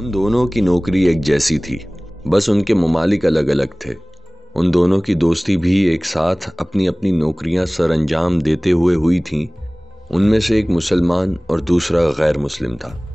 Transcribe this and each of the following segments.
उन दोनों की नौकरी एक जैसी थी। बस उनके ममालिक अलग अलग थे। उन दोनों की दोस्ती भी एक साथ अपनी अपनी नौकरियाँ सर अंजाम देते हुए हुई थीं। उनमें से एक मुसलमान और दूसरा गैर मुस्लिम था।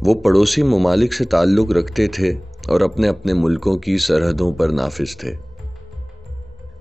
वो पड़ोसी ममालिक से ताल्लुक़ रखते थे और अपने अपने मुल्कों की सरहदों पर नाफिज थे।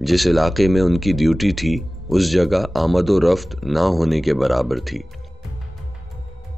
जिस इलाके में उनकी ड्यूटी थी, उस जगह आमद रफ्त ना होने के बराबर थी।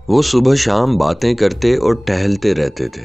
वो सुबह शाम बातें करते और टहलते रहते थे।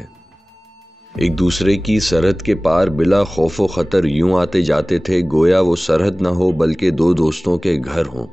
एक दूसरे की सरहद के पार बिला खौफ ख़तर यूँ आते जाते थे, गोया वो सरहद ना हो बल्कि दो दोस्तों के घर हों।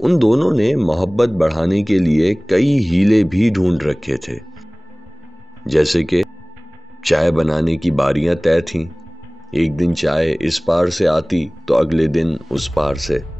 उन दोनों ने मोहब्बत बढ़ाने के लिए कई हीले भी ढूंढ रखे थे। जैसे कि चाय बनाने की बारियाँ तय थीं, एक दिन चाय इस पार से आती तो अगले दिन उस पार से।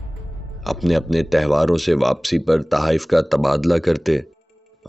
अपने अपने त्यौहारों से वापसी पर तहाइफ का तबादला करते।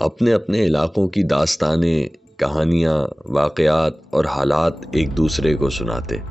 अपने अपने इलाकों की दास्तानें, कहानियाँ वाक़ात और हालात एक दूसरे को सुनाते।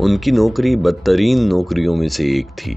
उनकी नौकरी बदतरीन नौकरियों में से एक थी।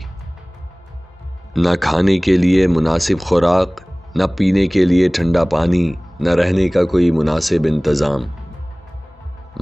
न खाने के लिए मुनासिब खुराक, न पीने के लिए ठंडा पानी, न रहने का कोई मुनासिब इंतज़ाम।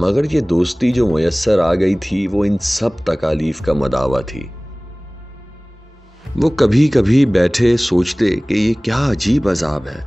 मगर ये दोस्ती जो मैसर आ गई थी, वो इन सब तकालीफ का मदावा थी। वो कभी कभी बैठे सोचते कि ये क्या अजीब अजाब है।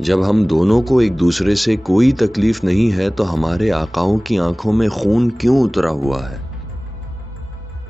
जब हम दोनों को एक दूसरे से कोई तकलीफ़ नहीं है तो हमारे आकाओं की आँखों में खून क्यों उतरा हुआ है?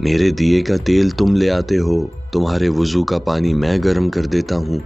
मेरे दिए का तेल तुम ले आते हो, तुम्हारे वज़ू का पानी मैं गर्म कर देता हूँ।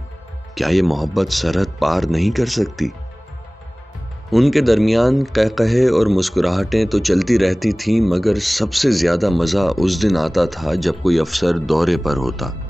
क्या ये मोहब्बत सरहद पार नहीं कर सकती? उनके दरमियान कह कहे और मुस्कुराहटें तो चलती रहती थीं, मगर सबसे ज़्यादा मज़ा उस दिन आता था जब कोई अफसर दौरे पर होता।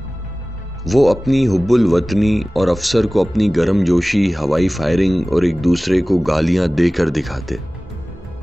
वो अपनी हुब्बुल वतनी और अफसर को अपनी गर्म जोशी, हवाई फायरिंग और एक दूसरे को गालियाँ देकर दिखाते।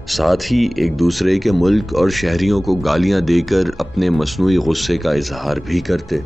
साथ ही एक दूसरे के मुल्क और शहरियों को गालियाँ देकर अपने मसनू गुस्से का इजहार भी करते।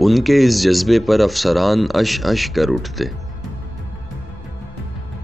उनके इस जज्बे पर अफसरान अश अश कर उठते।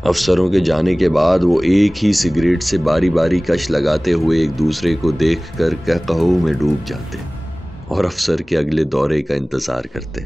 अफसरों के जाने के बाद वो एक ही सिगरेट से बारी बारी कश लगाते हुए एक दूसरे को देख कर कह कहो में डूब जाते। और अफसर के अगले दौरे का इंतज़ार करते।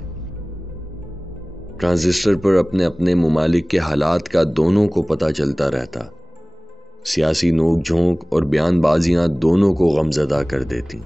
ट्रांजिस्टर पर अपने अपने ममालिक के हालात का दोनों को पता चलता रहता। सियासी नोक झोंक और बयानबाजियाँ दोनों को गमजदा कर देती।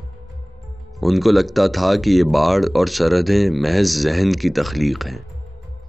उनको लगता था कि ये बाढ़ और सरहदें महज जहन की तख्लीक हैं।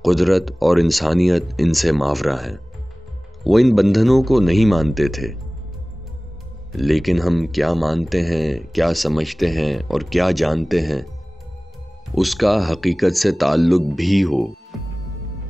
कुदरत और इंसानियत इनसे मावरा है। वो इन बंधनों को नहीं मानते थे। लेकिन हम क्या मानते हैं, क्या समझते हैं और क्या जानते हैं, उसका हकीकत से ताल्लुक भी हो,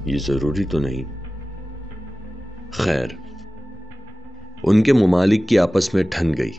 ये ज़रूरी तो नहीं। खैर, उनके ममालिक की आपस में ठन गई।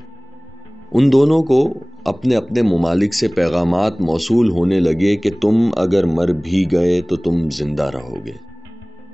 उन दोनों को अपने अपने ममालिक से पैगाम मौसू होने लगे कि तुम अगर मर भी गए तो तुम ज़िंदा रहोगे,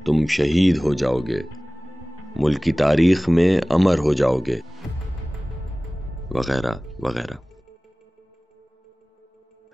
तुम शहीद हो जाओगे, मुल्क की तारीख में अमर हो जाओगे। वगैरह वगैरह।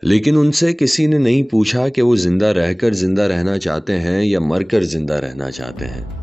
लेकिन उनसे किसी ने नहीं पूछा कि वो ज़िंदा रहकर ज़िंदा रहना चाहते हैं या मरकर ज़िंदा रहना चाहते हैं।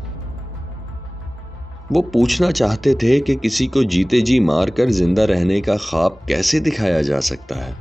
वो पूछना चाहते थे कि किसी को जीते जी मारकर ज़िंदा रहने का ख्वाब कैसे दिखाया जा सकता है।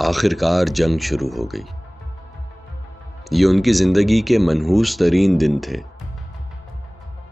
आखिरकार जंग शुरू हो गई। ये उनकी ज़िंदगी के मनहूस तरीन दिन थे।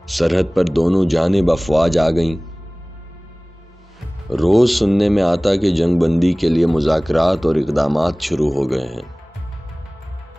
सरहद पर दोनों जाने अफवाज आ गईं। रोज़ सुनने में आता कि जंग बंदी के लिए मुजाकरात और इकदाम शुरू हो गए हैं।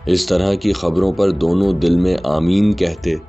इस तरह की खबरों पर दोनों दिल में आमीन कहते,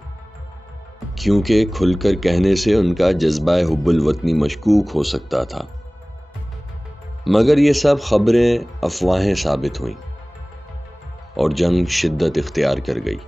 क्योंकि खुलकर कहने से उनका जज्बा हुब्बुल वतनी मशकूक हो सकता था। मगर ये सब खबरें अफवाहें साबित हुई और जंग शिद्दत इख्तियार कर गई।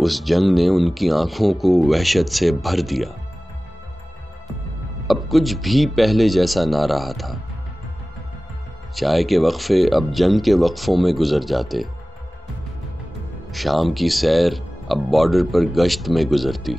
उस जंग ने उनकी आँखों को वहशत से भर दिया। अब कुछ भी पहले जैसा ना रहा था। चाय के वक्फे अब जंग के वक्फों में गुजर जाते। शाम की सैर अब बॉर्डर पर गश्त में गुजरती।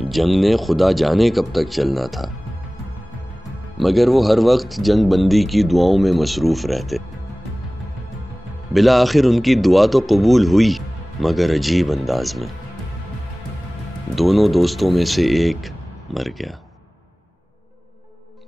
जंग ने खुदा जाने कब तक चलना था। मगर वो हर वक्त जंग बंदी की दुआओं में मसरूफ रहते। बिला आखिर उनकी दुआ तो कबूल हुई, मगर अजीब अंदाज में। दोनों दोस्तों में से एक मर गया।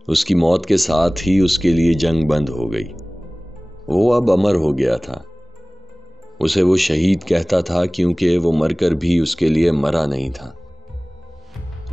उसकी मौत के साथ ही उसके लिए जंग बंद हो गई। वो अब अमर हो गया था। उसे वो शहीद कहता था क्योंकि वो मरकर भी उसके लिए मरा नहीं था।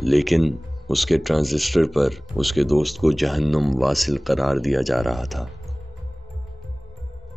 लेकिन उसके ट्रांजिस्टर पर उसके दोस्त को जहन्नुम वासिल करार दिया जा रहा था।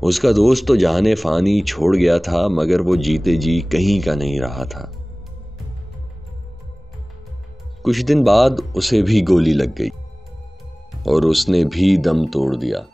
उसका दोस्त तो जहाने फानी छोड़ गया था, मगर वो जीते जी कहीं का नहीं रहा था। कुछ दिन बाद उसे भी गोली लग गई और उसने भी दम तोड़ दिया।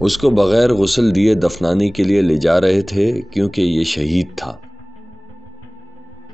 उसको बगैर गुसल दिए दफनाने के लिए ले जा रहे थे क्योंकि ये शहीद था।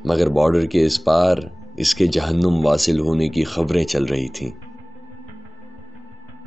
मगर बॉर्डर के इस पार इसके जहन्नुम वासिल होने की खबरें चल रही थीं।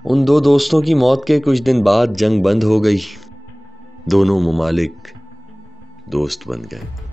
उन दो दोस्तों की मौत के कुछ दिन बाद जंग बंद हो गई। दोनों ममालिक दोस्त बन गए।